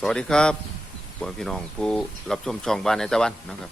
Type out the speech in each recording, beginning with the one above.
สวัสดีครับพ่อพี่น้องผู้รับชมช่องบ้านในตะวันนะครับ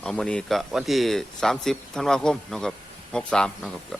เอามือนี้ก็วันที่ 30ธันวาคมนะครับ63นะครับก็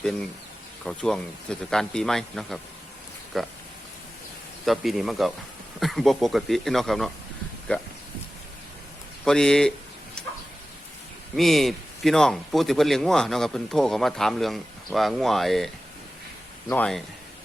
เป็นเขาช่วงเทศกาลปีใหม่นะครับก็แต่ปีนี้มันก็ บ่ปกติเนาะครับเนาะก็พอดี มีพี่น้องผู้ที่เพิ่นเลี้ยงงัวเนาะครับเพิ่นโทรเข้ามาถามเรื่องว่างัวไอ้น้อย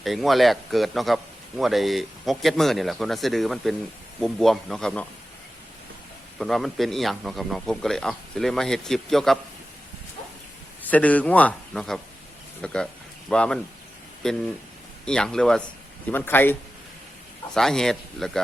ไอ้งัวแรกเกิดเนาะครับ งัวได้หกเจ็ดมื้อนี่แหละคนนั้นสะดือมันเป็นบวมๆเนาะครับเนาะเพิ่นว่ามันเป็นอีหยังเนาะครับเนาะผมก็เลยเอาสิเลยมาเฮ็ดคลิปเกี่ยวกับสะดืองัวเนาะครับ แล้วก็ว่ามันเป็นอีหยังหรือว่าที่มันไข้สาเหตุแล้วก็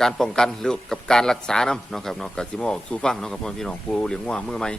การป้องกันหรือกับการรักษานํเนาะครับเนาะก็สิมาเว้าสู่ฟังเนาะครับพ่อพี่น้องผู้เลี้ยงงัวมือใหม่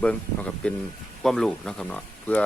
เบิ้งเนาะครับเป็นความรู้เนาะครับเนาะเพื่อ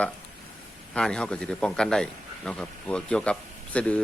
ห้านี่เขาก็จะได้ป้องกันได้เนาะครับเพราะว่าเกี่ยวกับ สะดือ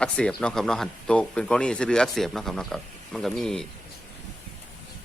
อักเสบเนาะครับเนาะหันโตเป็นกรณีสะดืออักเสบเนาะครับเนาะครับมันก็มี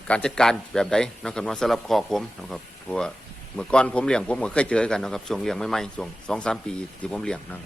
การจัดการแบบใดเนาะครับเนาสำหรับคอผมเนาะครับเพราะว่าเมื่อก่อนผมเลี้ยงผมก็เคยเจอกันเนาะครับช่วงเลี้ยงใหม่ๆช่วงสองสามปีที่ผมเลี้ยงเนาะ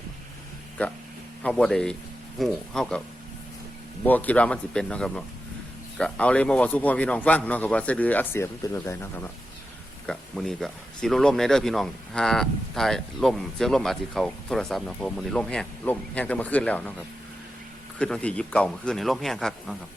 ก็เขาบ่ได้หู้เขากับบ่คิดว่ามันสิเป็นเนาะครับเนาะก็เอาเลยมาบอกสู่พ่อพี่น้องฟังเนาะครับว่าสะดืออักเสบมันเป็นแบบใดเนาะครับเนาะ ก็มื้อนี้ก็สิลมๆในเด้อพี่น้องหาทายลมเสียงลมอาจสิเขาโทรศัพท์เนาะเพราะมือนี้ลมแห้งลมแห้งแต่เมื่อคืนแล้วนะครับคืนวันที่ยิบเก่ามื่อคืนนี่ลมแห้งคักเนะครับ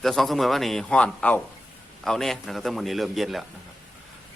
แต่สองเสมอว่านี่ฮ้อนเอาเอาแน่นะครับแต่มือนี้เริ่มเย็นแล้วนะครับ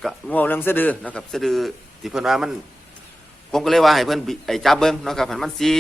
ก็เว่าเรื่องเสดือนะครับเสดือที่เพิ่อนว่ามันผมก็เลยว่าให้เพิ่อนไอ้จับเบิ่งนะครับให้มันสิ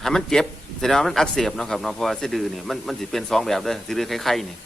ให้มันเจ็บแสดงว่ามันอักเสบนะครับเนาะเพราะว่าสดือนี่มันมันสิเป็นสองแบบเด้อสดือไข้ๆนี่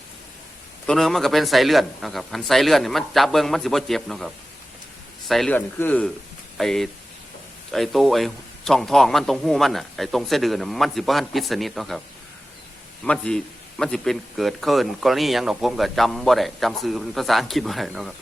ตัวนึงมันก็เป็นไสเลื่อนนะครับหันไสเลื่อนเนี่ยมันจับเบิ้งมันสิบ่เจ็บนะครับไสเลื่อนคือไอไอตัวไอช่องท้องมันตรงหูมันอะไอตรงเส้นเดือนน่ะมันสิบ่ทันปิดสนิทนะครับ มันสิมันสิเป็นเกิดขึ้นกรณีหยังดอกผมก็จำบ่ได้จำซื้อเป็นภาษาอังกฤษบ่ได้นะครับ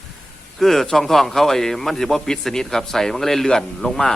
คือช่องท้องเขาไอ้มันสิบ่ปิดสนิทครับใส่มันก็เลยเลื่อนลงมา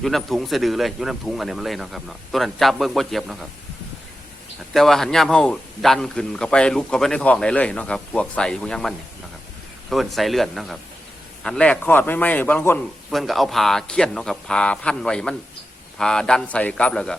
อยู่น้ำถุงเสะดือเลยอยู่น้ำถุงอันนี้มันเลยนะครับเนาะตัวนั้นจับเบิ้งบ่เจ็บนะครับ แต่ว่าหันย่ามเฮาดันขึ้นเข้าไปลุกเข้าไปในท้องได้เลยเนาะครับพวกใส่พวกหยังมันเนี่ยนะครับเขาเอิ้นใส่เลื่อนนะครับหันแรกคลอดไม่ไม่บางคนเพิ่นก็เอาผ้าเคี่ยนเนาะครับผ้าพันไว้มันผ้าดันใส่กับแล้วก็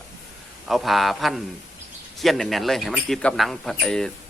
เอาผ้าพันเคี่ยนแน่นๆเลยให้มันติดกับหนังไอ้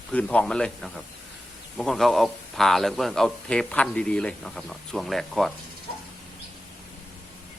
พื้นท้องมันเลยนะครับบางคนเขาเอาผ้าแล้วเพิ่นเอาเทปพันดีๆเลยนะครับเนาะช่วงแรกคลอด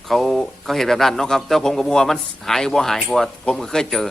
เขาเขาเห็นแบบนั้นเนาะครับ แต่ผมกับบัวมันหายบ่หายเพราะผมก็เคยเจอ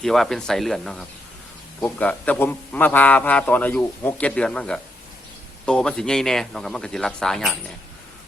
ทีว่าเป็นสายเลือดเนาะครับ ผมก็แต่ผมมาพาพาตอนอายุหกเจ็ดเดือนมันก็โตมันสิใหญ่แน่เนาะครับมันก็สิรักษาอย่ากแน่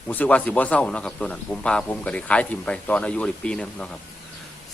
รู้สึกว่าสิบ่เศร้าเนาะครับตัวนั้นผมพาผมก็ได้ขายทิมไปตอนอายุได้ปีหนึงเนาะครับ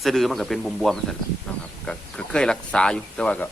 สะดือมันก็เป็นบวมๆมันสั่นเนาะครับก็เคยรักษาอยู่แต่ว่าก็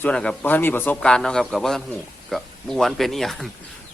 ส่วนนั้นก็บ่ทันมีประสบการณ์นะครับก็บ่ทันฮู้ก็บ่ฮู้ว่ามันเป็นอีหยัง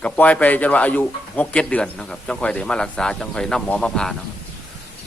ก็ปล่อยไปจนว่าอายุหกเจ็ดเดือนนะครับจังคอยได้มารักษาจังคอยนํหมอมาพาเนาะ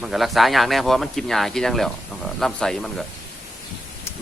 มันก็รักษาอย่ากแน่เพราะว่ามันกินยากินยังแล้วนะครับลำไส้มันก็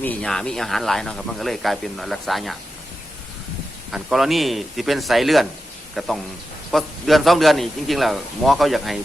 มีหยามีอาหารหลายเนาะครับมันก็เลยกลายเป็นรักษาหยาอันกรณีที่เป็นไสเลื่อนก็ต้องเพราะเดือนสองเดือนนี่จริงๆแล้วหมอเขาอยากให้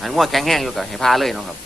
หันงัวแข็งแห้งอยู่กับให้พาเลยเนาะครับ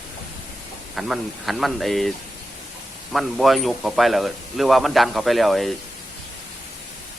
หันมันหันมันไอ้มันบอยยุบเข้าไปแล้วหรือว่ามันดันเข้าไปแล้วไอ้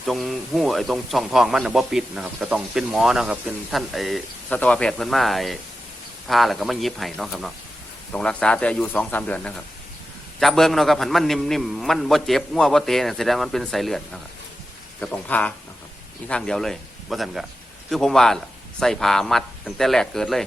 ตรงหู้ไอ้ตรงช่องท้องมันน่ะบ่ปิดนะครับ ก็ต้องเป็นหมอนะครับ เป็นท่านไอ้สัตวแพทย์เพิ่นมาไอ้พาแล้วก็มายิบให้เนาะครับเนาะต้องรักษาแต่อายุสองสามเดือนนะครับ จับเบิ้งเนาะครับหันมันนิ่มๆมันบ่เจ็บงัวบ่เตะเนี่ยแสดงว่ามันเป็นสายเลือดนะครับก็ต้องพานะครับมีทางเดียวเลยบ่ซั่นก็คือผมว่าล่ะใส่ผ้ามัดตั้งแต่แรกเกิดเลย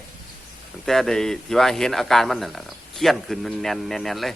ตั้งแต่ได้ที่ว่าเห็นอาการมันนั่นแหละครับเคี้ยนขึ้นมันแน่นแน่นเลย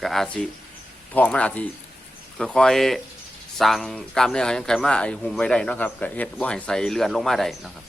ก็อาจสิท้องมันอาจสิค่อยๆสั่งกล้ามเนื้อเขายังไขมาไอหุ่มไว้ได้นะครับก็เฮ็ดบ่ให้ใส่เลือนลงมาได้นะครับ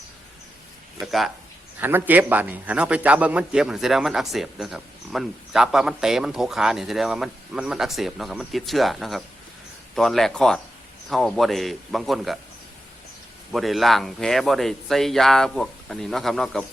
แล้วก็หันมันเจ็บบาดนี่หันเอาไปจับเบิ่งมันเจ็บนั่นแสดงว่ามันอักเสบเด้อครับ มันจับปมันเตะมันโถขาเนี่ยแสดงว่ามันมันมันอักเสบเนาะครับมันติดเชื้อนะครับ ตอนแรกคลอดเท่าบ่ได้บางคนก็บ่ได้ล้างแผลบ่ได้ใส่ยาพวกอันนี้เนาะครับนาะกับ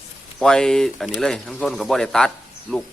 ปล่อยอันนี้เลยทั้งคนก็บ่ได้ตัดลูก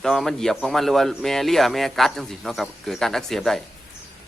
แต่ว่ามันเหยียบของมันหรือว่าแม่เลี้ยแม่กัดจังซี่เนาะครับเกิดการอักเสบได้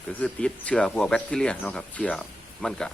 ก็คือติดเชื้อพวกแบคทีเรียเนาะครับเชื้อมันก็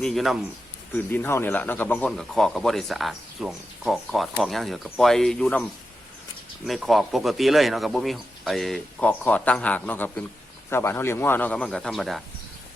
นี่อยู่นำพื้นดินเฮานี่แหละเนาะครับบางคนก็คอกก็บ่ได้สะอาดช่วงคอกขอดคอกหยังเสียก็ปล่อยอยู่นำ ในคอกปกติเลยเนาะครับบ่มีไอ้คอกขอดตั้งหากเนาะครับเป็นชาวบ้านเฮาเลี้ยงงัวเนาะครับมันก็ธรรมดา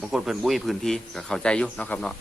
บางคนเพิ่นบ่มีพื้นที่ก็เข้าใจอยู่เนาะครับเนาะ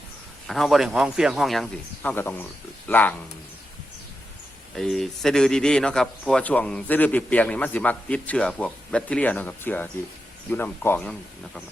อันเฮาบ่ได้ห้องเฟียงห้องหยังสิเฮาก็ต้องล้างไอ้เสะดือดีๆเนาะครับเพราะว่าช่วงเสะดือเปียกๆนี่มันสิมักติดเชื้อพวกแบคทีเรียเนาะครับเชื้อที่อยู่น้ำกองนั่นะครับ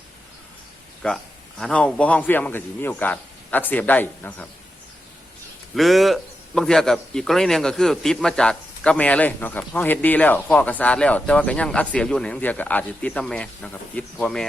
ก็หันเฮาบ่ห้องเฟียงมันก็สิมีโอกาสอักเสบได้นะครับ หรือบางเทีกับอีกกรณีหนึงก็คือติดมาจาก กับแม่เลยนะครับเฮาเฮ็ดดีแล้วข้อกระสาดแล้ว แต่ว่าก็ยังอักเสบอยู่เนี่ยบางเทีก็อาจจะติดน้ำแม่นะครับติดพ่อแม่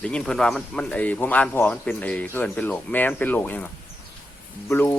ได้ยินเพิ่นว่ามันมันไอ้ผมอ่านพ่อมันเป็นไอ้เพิ่นเป็นโรคแม่มันเป็นโรคยังอะ blue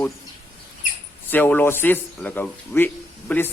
เซลโลซิสแล้วก็วิบริส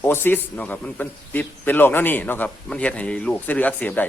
โอซิสนะครับมันเป็นติดเป็นโรคแนวนี้นะครับมันเฮ็ดให้ลูกเส้นเลือดอักเสบได้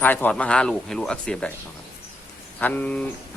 ทายถอดมาหาลูกให้ลูกอักเสบได้นะครับหัน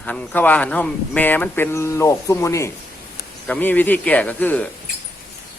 หันเข้าว่าหันเฮาแม่มันเป็นโรคซุ่มมูนี่ก็มีวิธีแก้ก็คือ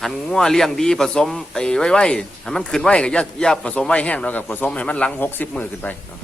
หันงัวเลี้ยงดีผสมไอ้ไว้ไว้หันมันขึ้นไว้ก็อย่าย่าผสมไว้แห้งเนาะครับผสมให้มันหลังหกสิบมือขึ้นไปเนาะ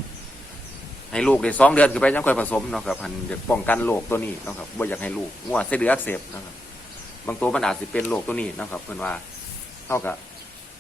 ให้ลูกได้สองเดือนขึ้นไปยังค่อยผสมเนาะครับหันจะป้องกันโรคตัวนี้เนาะครับบ่อยากให้ลูกงัวเส้นเลือดอักเสบนะครับบางตัวมันอาจสิเป็นโรคตัวนี้นะครับเพื่อนว่าเท่ากับ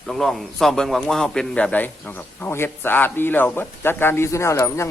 ลองลองซ่อมเบิ่งว่างัวเฮาเป็นแบบใดนะครับเฮาเฮ็ดสะอาดดีแล้วบิจัดการดีสุดแล้วแล้วมันยัง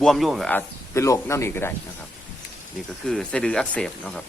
บวมอยู่ก็อาจเป็นโรคแนวนี้ก็ได้นะครับ นี่ก็คือเส้นเลือดอักเสบนะครับ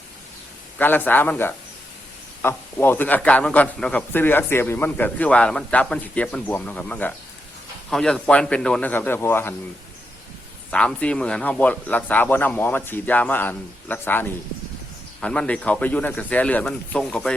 การรักษามันก็ เอาเว้าถึงอาการมันก่อนนะครับเส้นเลือดอักเสบนี่มันเก็คือว่ามันจับมันสิเจ็บมันบวมนะครับ มันก็เฮาอย่าปล่อยมันเป็นโดนนะครับเด้อเพราะว่าหันสามสี่หมื้อหันเฮาบรักษาบ่นำหมอมาฉีดยามาอ่านรักษานี่หันมันเด็กเขาไปยู่ในกระแสเลือดมันส่งเขาไป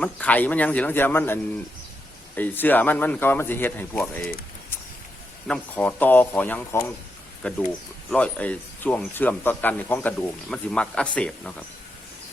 มันไข่มันยังสิลังเทียมันอันไอเสื้อมันมันก็ว่ามันสิเฮ็ดให้พวกไอน้ำขอตอขอยังของกระดูกร้อยไอช่วงเชื่อมต่อกันในของกระดูก มันสิมักอักเสบนะครับ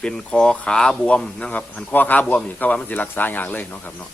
เป็นคอขาบวมนะครับหันคอขาบวมนี่เขาว่ามันสิรักษายากเลยเนาะครับเนาะ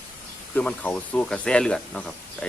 คือมันเขาสู้กระแสเลือดเนาะครับไอ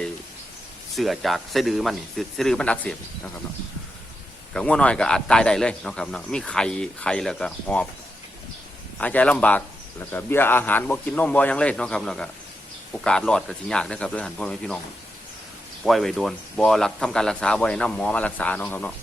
เสื้อจากเสะดือมันนี่เสะดือมันอักเสบนะครับเนาะกับง่วงน้อยก็อาจตายได้เลยเนาะครับเนาะมีไข่ไข่แล้วก็หอบหายใจลำบากแล้วก็เบี้ยอาหารบ่กินนมบ่ยังเลยเนาะครับแล้วก็โอกาสรอดก็สิยากนะครับด้วยหันพ่อแม่พี่น้องปล่อยไว้โดนบ่รักทำการรักษาบ่ได้นำหมอมารักษาเนาะครับเนาะ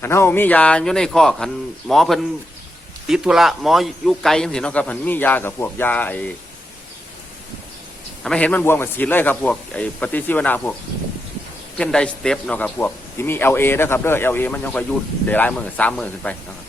คันเฮามียาอยู่ในคอกคันหมอเพิ่น ติดธุระหมออยู่ไกลจังซี่เนาะครับคันมียากับพวกยาไอ้ถ้าไม่เห็นมันบวมก็ฉีเลยครับพวกไอ้ปฏิชีวนะพวกเพนไดสเต็ปเนาะครับพวกที่มี LA นะครับเด้อ LA มันยังคอยอยูได้หลายมือสามมือขึ้นไปเนาะครับ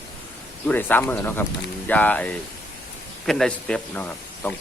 อยูได้สามมือเนาะครับมันยาไอ้เพนไดสเต็ปเนาะครับต้อง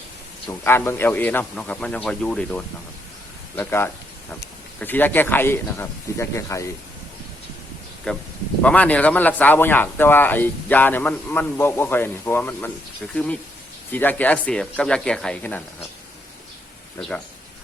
ส่งอ่านเบิ่ง LA เนาะเนาะครับมันยังคอยอยูได้โดนเนาะครับแล้วก็ครับก็ฉีดยาแก้ไขนะครับฉีดยาแก้ไข กับประมาณนี้แหละครับมันรักษาบ่ยาก แต่ว่าไอ้ยาเนี่ยมันมันบ่บ่ค่อยนี่เพราะว่ามันมันก็คือมีฉีดยาแก้อักเสบกับยาแก้ไขแค่นั้นนะครับ แล้วก็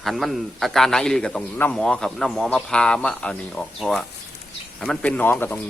หันมันอาการหนักอีหลีก็ต้องน้ำหมอครับน้ำหมอมาพามาเอานี่ออกเพราะว่าหันมันเป็นหน้องก็ต้อง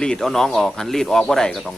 รีดเอาน้องออกหันรีดออกว่าได้ก็ต้อง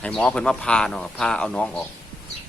ให้หมอเพิ่นมาพาเนาะพาเอาน้องออก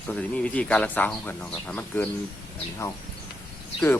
ก็จะมีวิธีการรักษาของเพิ่นเนาะครับหันมันเกินอันนี้เฮาคือ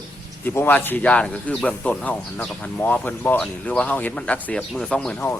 ที่ผมว่าฉีดยานี่ก็คือเบื้องต้นเฮาหันเนาะกับหันหมอเพิ่นบ่อันนี้หรือว่าเฮาเห็นมันอักเสบมือสองมือเฮา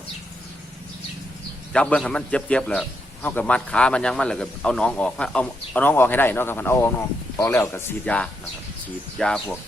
จับเบื้องหันมันเจ็บๆแล้วเฮากับมัดขามันยังมันแล้วก็เอาน้องออกเอาเอาน้องออกให้ได้เนาะครับหันเอาน้องออกแล้วก็ฉีดยานะครับฉีดยาพวก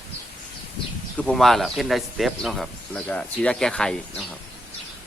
คือผมว่าแหละเพนไดสเต็ปเนาะครับแล้วก็ฉีดยาแก้ไขเนาะครับ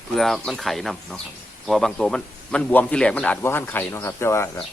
เพื่อมันไข่นํเนาะครับพราะว่าบางตัวมันมันบวมที่แหลกมันอาจว่าหันไข่เนาะครับแต่ว่าก็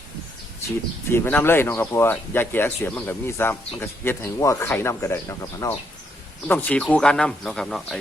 ฉีดฉีดไปน้ำเลยเนาะครับเพราะว่ายาแก้อักเสบมันก็มีซ้ำมันก็เฮ็ดให้งัวไข่น้ำก็ได้เนาะครับพะเนามันต้องฉีดคู่กันน้ำเนาะครับเนาะไอ้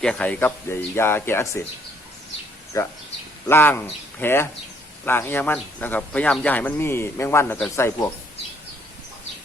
แก้ไขกับยาแก้อักเสบก็ล้างแผลล้างอหยังมันนะครับพยายามอย่าให้มันมีแมงวันแล้วก็ใส่พวก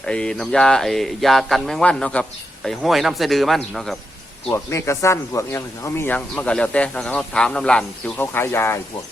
ไอ้น้ำยาไอ้ยากันแมงวันเนาะครับไอ้ห้อยน้ำสะดือมันเนาะครับพวกเนกสั้นพวกยังเขามียังมันก็แล้วแต่นะครับเขาถามน้ำลานคิวเขาขายยาพวก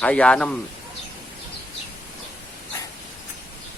ขายยาน้ำ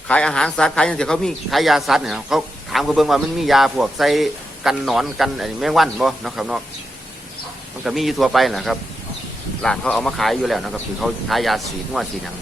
ขายอาหารสัตว์ขายอย่างที่เขามีขายยาสัตว์เนี่ยเขาถามเขาเบิ่งว่ามันมียาพวกใส่กันหนอนกันไอ้แมงวันบ่เนาะครับเนาะมันก็มีอยู่ทั่วไปแหละครับร้านเขาเอามาขายอยู่แล้วนะครับที่เขาขายยาสีดงวดสีหยัง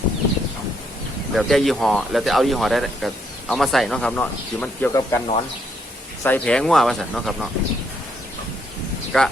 แล้วแต่ยี่ห้อแล้วแต่เอายี่ห้อได้ก็เอามาใส่เนาะครับเนาะที่มันเกี่ยวกับการนอน ใส่แผงงัวว่าสันเนาะครับเนาะก็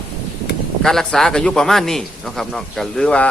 การรักษาก็ยู่ประมาณนี้เนาะครับเนาะก็หรือว่า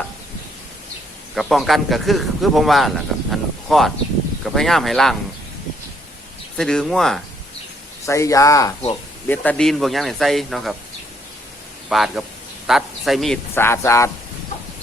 กับป้องกันก็คือคือผมว่าแหละครับอันคลอด ก็พยายามให้ล่างใส่ดืองัวใส่ยาพวกเบตาดีนพวกยังเนี่ยใส่เนาะครับปาดกับตัดใส่มีดสะอาดสะอาด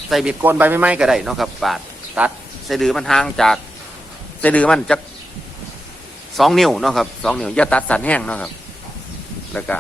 ใส่มีดโกนใบไม้ไม้ก็ได้เนาะครับปาดตัดใสะดือมันห่างจากใสะดือมันจากสองนิ้วเนาะครับสองนิ้วอย่าตัดสันแห้งเนาะครับ แล้วก็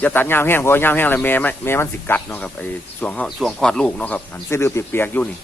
อย่าตัดยาวแห้งเพราะว่ายาวแห้งแล้วแม่มันแม่มันสิกัดเนาะครับไอ้ช่วงเขาช่วงคลอดลูกเนาะครับอันเส้นเลือเปียกๆอยู่นี่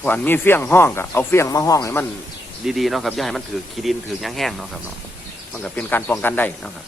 พอันมีเฟี้ยงห้องก็เอาเฟี้ยงมาห้องให้มันดีๆเนาะครับอย่าให้มันถือขี้ดินถือยางแห้งเนาะครับเนาะมันก็เป็นการป้องกันได้เนาะครับ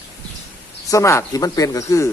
ส่วนมากที่มันเป็นก็คือ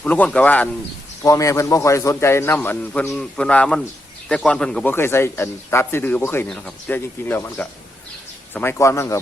ผู้คนก็ว่าอันพ่อแม่เพิ่นบ่ค่อยสนใจนํอันเพิ่นเพิ่นว่ามันแต่ก่อนเพิ่นก็บ่เคยใส่อันตับซีดือบ่เคยนี่เนาะครับแต่จริงๆแล้วมันก็สมัยก่อนมันก็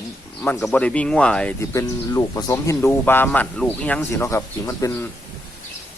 มันก็บ่ได้มีง่วไอ้ที่เป็นลูกผสมฮินดูบามันลูกอิหยังสิเนาะครับที่มันเป็น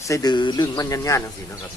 ไส้ดือลึงมันยันย่านจังซี่เนาะครับ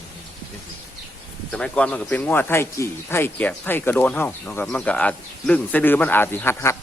สมัยก่อนมันก็เป็นง่วไทจีไทแกบไทกระโดนเฮาเนาะครับมันก็อาจลึงไส้ดือมันอาจสิหัดหัด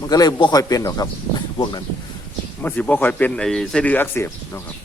มันก็เลยบ่ค่อยเป็นหรอกครับ พวกนั้น มันสิบ่ค่อยเป็นไอ้ไส้ดืออักเสบเนาะครับ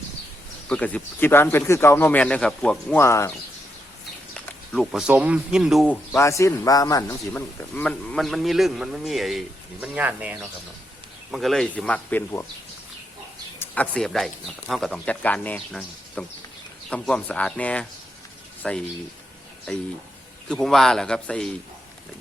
เพิ่นก็สิคิดว่ามันเป็นคือเกาโนแมนนะครับพวกง่วลูกผสมฮินดูบาซินบามันทั้งสีมันมันมันมันมีเรื่องมันมันมีไอ้มันงานแน่เนาะครับเนาะมันก็เลยสิมักเป็นพวกอักเสบได้เนาะเท่ากับต้องจัดการแน่นะต้องทำความสะอาดแน่ ใส่ไอ้คือผมว่าแหละครับ ใส่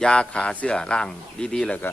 ยาขาเสื้อล่างดีๆแล้วก็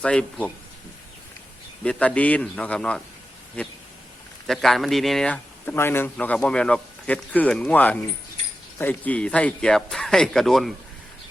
ใส่พวกเบตาดีนเนาะครับเนาะเฮ็ดจัดการมันดีนี่นะสักหน้อยหนึงเนาะครับบ่แม่นว่าเฮ็ดคืออันง่วนไทกี่ไทแกบไทกระโดน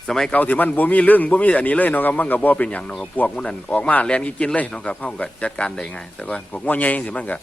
สมัยเก่าที่มันบ่มีเรื่องบ่มีอันนี้เลยเนาะครับมันก็บ่เป็นหยังเนาะครับพวกมันนั่นออกมาแลนกินเลยเนาะครับเฮาก็จัดการได้ง่ายแต่ว่าพวกง่วใหญ่สิมันก็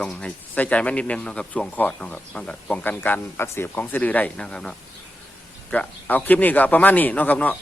ต้องให้ใส่ใจมันนิดนึงนะครับช่วงคลอดนะครับมันก็ป้องกันการอักเสบของสะดือได้นะครับเนาะก็เอาคลิปนี้ก็ประมาณนี้นะครับเนาะ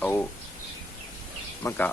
เอามันก็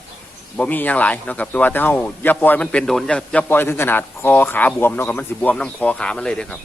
บ่มีหยังหลายนะครับแต่ว่าแต่เฮาอย่าปล่อยมันเป็นโดนอย่าอย่าปล่อยถึงขนาดคอขาบวมนะครับมันสิบวมน้ำคอขามันเลยเด้อครับ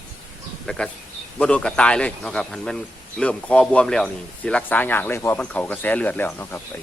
แล้วก็บ่โดนกระตายเลยนะครับมันมันเริ่มคอบวมแล้วนี่สิรักษายากเลยเพราะมันเข้ากระแสเลือดแล้วนะครับไอ้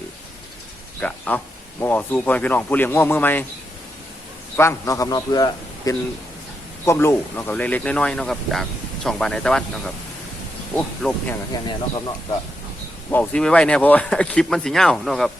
ก็เอามาบอกสู่พ่อพี่น้องผู้เลี้ยงง่วมือใหม่ฟังเนาะครับเนาะเพื่อ เป็นความรู้เนาะครับเล็กๆน้อยๆเนาะครับจากช่องบ้านในตะวันเนาะครับโอ้ลมแห้งกับแห้งแน่เนาะครับเนาะก็บอกสิไว้ไว้เนี่ยเพราะว่าคลิปมันสิเงาเนาะครับ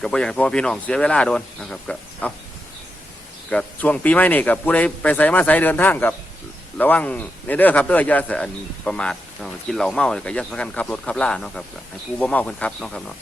ก็บ่อยากให้พ่อพี่น้องเสียเวลาโดนนะครับก็เอาก็ช่วงปีใหม่นี่กับผู้ใดไปใส่มาใส่เดินทางกับระวังในเด้อครับเด้ออย่าอันประมาทกินเหล้าเมาก็อย่าสำคัญขับรถขับล่าเนาะครับให้ผู้บ่เมาเพิ่นขับเนาะครับเนาะ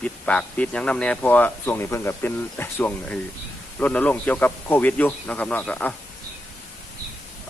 ปิดปากปิดยังน้ำแน่พอช่วงนี้เพิ่นก็เป็นช่วงไอ รณรงค์เกี่ยวกับโควิดอยู่นะครับเนาะก็เอา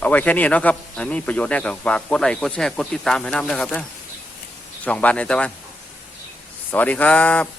เอาไว้แค่นี้นะครับให้มีประโยชน์แน่กับฝากกดไลค์กดแชร์กดติดตามให้น้ำนะครับเด้อช่องบ้านในตะวัน สวัสดีครับ